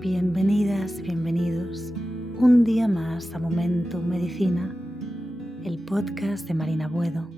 Bienvenidas, bienvenidos un día más a Momento Medicina, el podcast de Marina Buedo,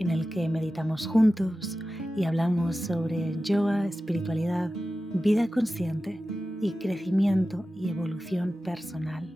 en el que meditamos juntos y hablamos sobre yoga, espiritualidad, vida consciente y crecimiento y evolución personal.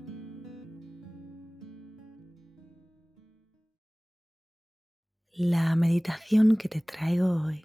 La meditación que te traigo hoy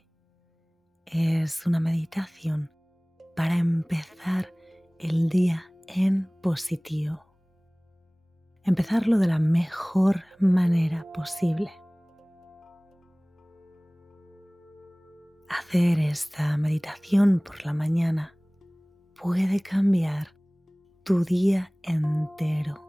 es una meditación para empezar el día en positivo. Empezarlo de la mejor manera posible. Hacer esta meditación por la mañana puede cambiar tu día entero.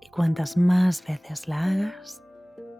Y cuantas más veces la hagas,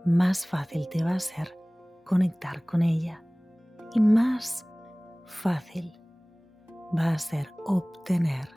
más fácil te va a ser conectar con ella y más fácil va a ser obtener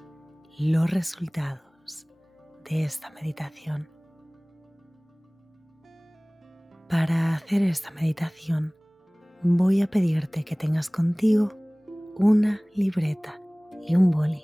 los resultados de esta meditación. Para hacer esta meditación voy a pedirte que tengas contigo una libreta y un boli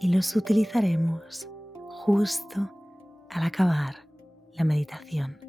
y los utilizaremos justo al acabar la meditación.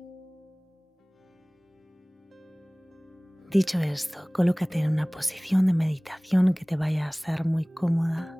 Dicho esto, colócate en una posición de meditación que te vaya a ser muy cómoda,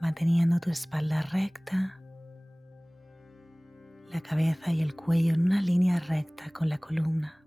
manteniendo tu espalda recta, la cabeza y el cuello en una línea recta con la columna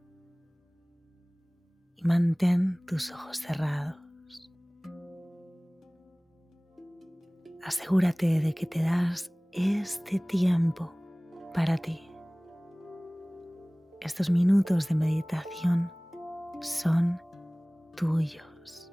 y mantén tus ojos cerrados. Asegúrate de que te das este tiempo para ti. Estos minutos de meditación son tuyos.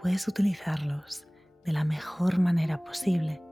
Puedes utilizarlos de la mejor manera posible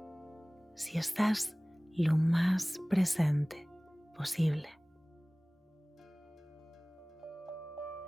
si estás lo más presente posible.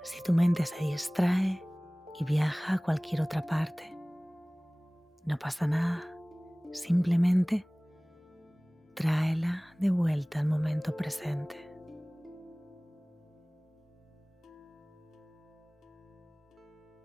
Si tu mente se distrae y viaja a cualquier otra parte, no pasa nada, simplemente tráela de vuelta al momento presente.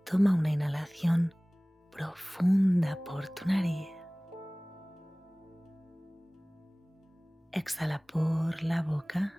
Toma una inhalación profunda por tu nariz. Exhala por la boca,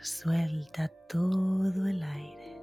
suelta todo el aire.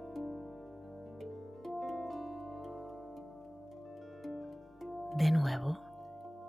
De nuevo,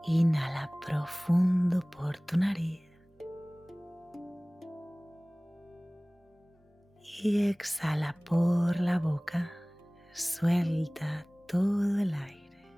Inhala profundo por tu nariz. Y exhala por la boca. Suelta todo el aire.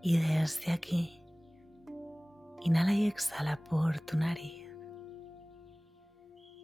Y desde aquí, inhala y exhala por tu nariz,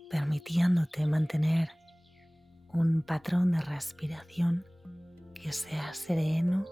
permitiéndote mantener un patrón de respiración que sea sereno,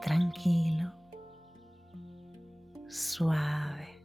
tranquilo, suave,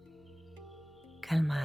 calmado.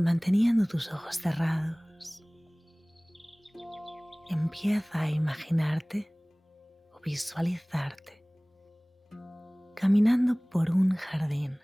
Manteniendo tus ojos cerrados, empieza a imaginarte o visualizarte caminando por un jardín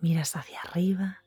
Miras hacia arriba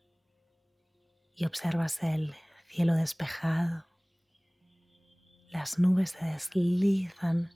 y observas el cielo despejado. Las nubes se deslizan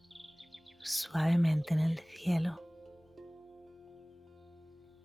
suavemente en el cielo.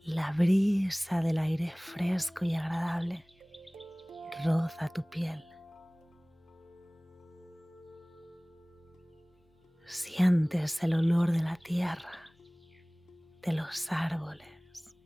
La brisa del aire fresco y agradable roza tu piel. Sientes el olor de la tierra, de los árboles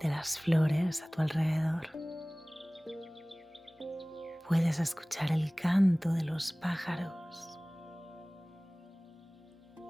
de las flores a tu alrededor. Puedes escuchar el canto de los pájaros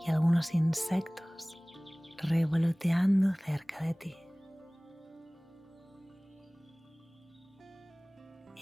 y algunos insectos revoloteando cerca de ti.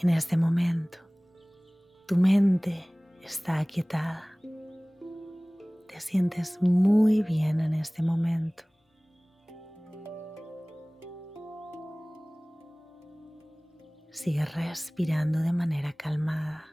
En este momento, tu mente está aquietada. Te sientes muy bien en este momento. Sigue respirando de manera calmada.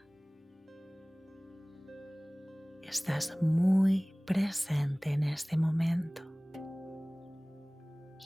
estás muy presente en este momento.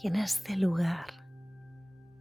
En este lugar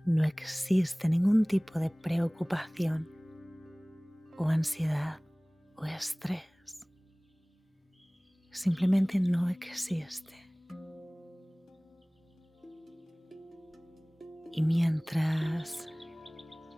no existe ningún tipo de preocupación o ansiedad o estrés. Simplemente no existe. Y mientras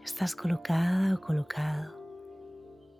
estás colocada o colocado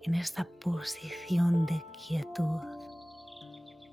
en esta posición de quietud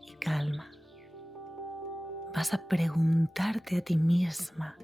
y calma, vas a preguntarte a ti misma,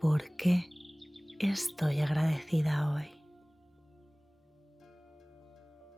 ¿por qué estoy agradecida hoy?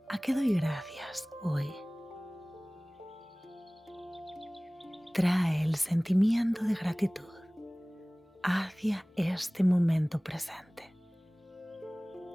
¿A qué doy gracias hoy? Trae el sentimiento de gratitud hacia este momento presente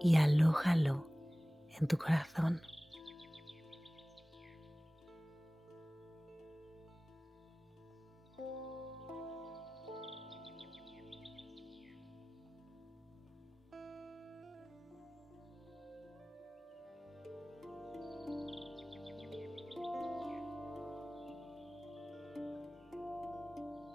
y alójalo en tu corazón.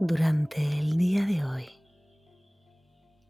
Durante el día de hoy,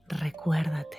recuérdate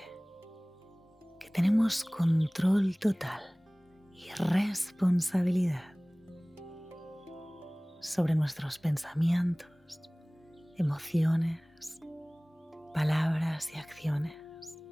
que tenemos control total y responsabilidad sobre nuestros pensamientos, emociones, palabras y acciones.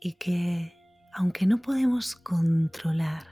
Y que aunque no podemos controlar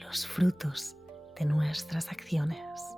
los frutos de nuestras acciones,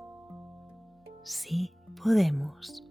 sí podemos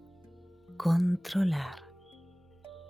controlar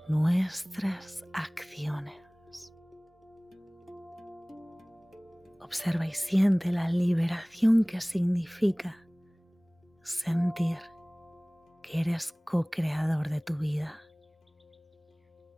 nuestras acciones. Observa y siente la liberación que significa sentir que eres co-creador de tu vida,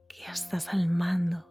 que estás al mando,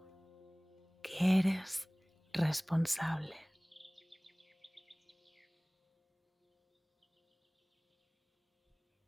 que eres responsable.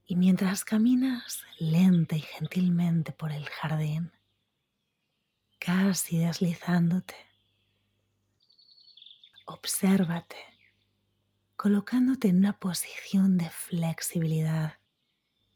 Y mientras caminas lenta y gentilmente por el jardín, casi deslizándote, obsérvate colocándote en una posición de flexibilidad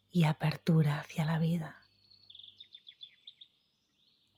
y apertura hacia la vida.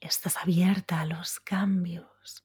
Estás abierta a los cambios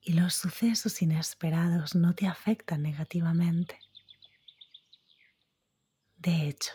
y los sucesos inesperados no te afectan negativamente. De hecho,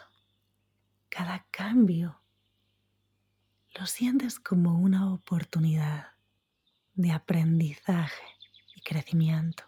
cada cambio lo sientes como una oportunidad de aprendizaje y crecimiento.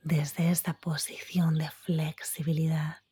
Desde esta posición de flexibilidad,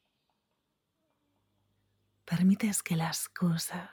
permites que las cosas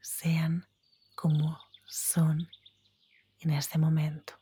sean como son en este momento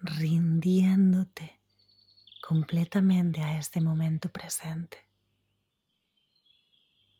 rindiéndote completamente a este momento presente.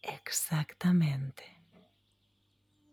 Exactamente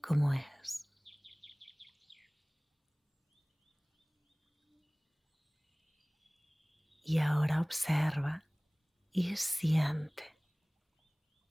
como es. Y ahora observa y siente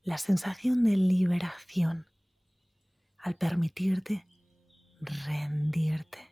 la sensación de liberación al permitirte rendirte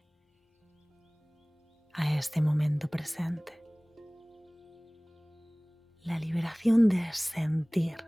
a este momento presente. La liberación de sentir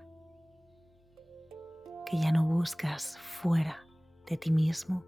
que ya no buscas fuera de ti mismo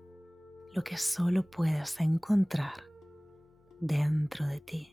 lo que solo puedes encontrar dentro de ti.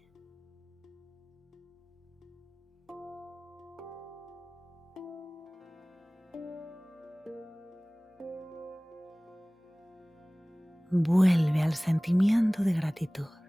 Vuelve al sentimiento de gratitud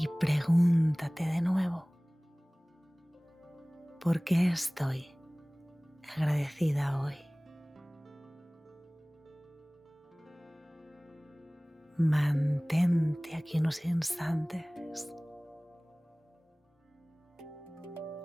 y pregúntate de nuevo, ¿por qué estoy agradecida hoy? Mantente aquí unos instantes,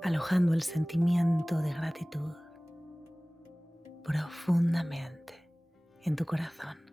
alojando el sentimiento de gratitud profundamente en tu corazón.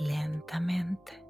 Lentamente.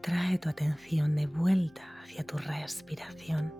Trae tu atención de vuelta hacia tu respiración.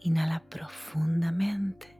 Inhala profundamente.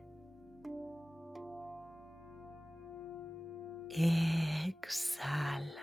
Exhala.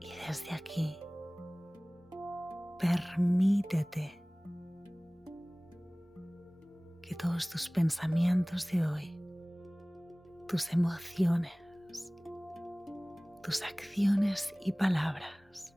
Y desde aquí, permítete que todos tus pensamientos de hoy, tus emociones, tus acciones y palabras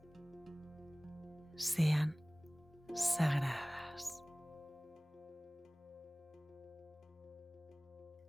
sean sagradas.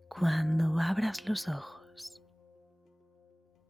Cuando abras los ojos,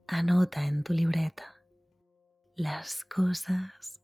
anota en tu libreta las cosas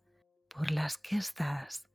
por las que estás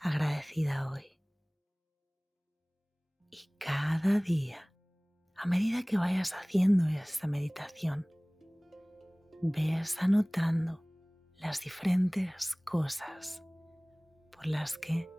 agradecida hoy. Y cada día, a medida que vayas haciendo esta meditación, ves anotando las diferentes cosas por las que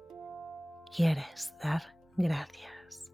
quieres dar gracias.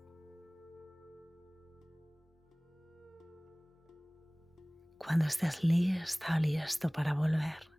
Cuando estés lista o listo para volver,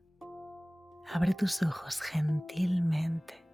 abre tus ojos gentilmente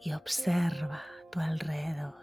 y observa tu alrededor.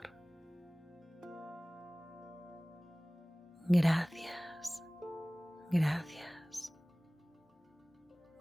Gracias, gracias,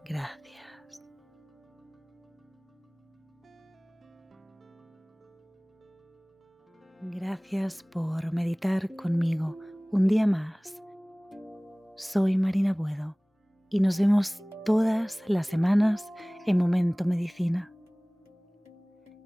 gracias. Gracias por meditar conmigo un día más. Soy Marina Buedo y nos vemos todas las semanas en Momento Medicina.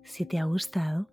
Si te ha gustado,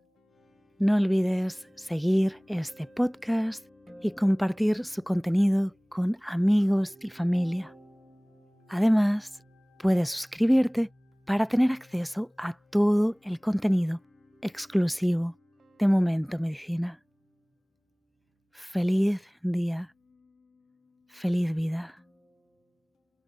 no olvides seguir este podcast y compartir su contenido con amigos y familia. Además, puedes suscribirte para tener acceso a todo el contenido exclusivo de Momento Medicina. Feliz día, feliz vida.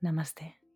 Namaste.